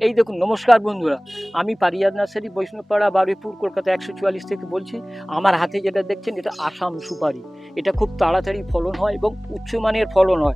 এই দেখুন, নমস্কার বন্ধুরা। আমি পারিয়াদ নার্সারি, বৈষ্ণবপাড়া, বারুইপুর, কলকাতা একশো চুয়াল্লিশ থেকে বলছি। আমার হাতে যেটা দেখছেন, এটা আসাম সুপারি। এটা খুব তাড়াতাড়ি ফলন হয় এবং উচ্চমানের ফলন হয়।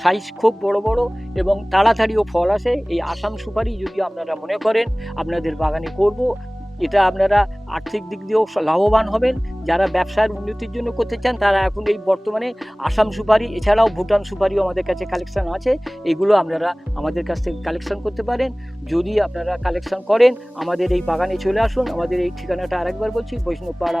সাইজ খুব বড় বড় এবং তাড়াতাড়িও ফল আসে। এই আসাম সুপারি যদি আপনারা মনে করেন, আপনাদের বাগানে করব। এটা আপনারা আর্থিক দিক দিয়েও লাভবান হবেন। যারা ব্যবসার উন্নতির জন্য করতে চান, তারা এখন এই বর্তমানে আসাম সুপারি, এছাড়াও ভুটান সুপারিও আমাদের কাছে কালেকশন আছে। এগুলো আপনারা আমাদের কাছ থেকে কালেকশন করতে পারেন। যদি আপনারা কালেকশন করেন, আমাদের এই বাগানে চলে আসুন। আমাদের এই ঠিকানাটা আরেকবার বলছি, বৈষ্ণবপাড়া,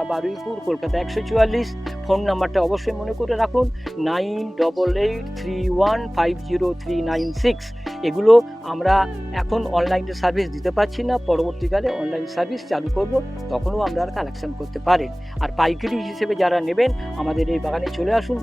বারুইপুর, কলকাতা একশো চুয়াল্লিশ। ফোন নাম্বারটা অবশ্যই মনে করে রাখুন, nine double eight three one five zero three nine six. এগুলো আমরা এখন অনলাইনে সার্ভিস দিতে পারছি না। পরবর্তীকালে অনলাইন সার্ভিস চালু করব। তখনও আপনারা কালেকশন করতে পারেন। আর পাইকারি হিসেবে যারা নেবেন, আমাদের এই বাগানে চলে আসুন।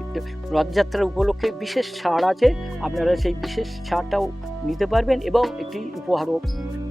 রথযাত্রার উপলক্ষে বিশেষ ছাড় আছে। আপনারা সেই বিশেষ ছাড়টাও নিতে পারবেন এবং একটি উপহারও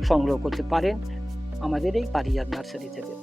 সংগ্রহ করতে পারেন আমাদের এই পারিজাত নার্সারি থেকে।